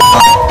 Oh!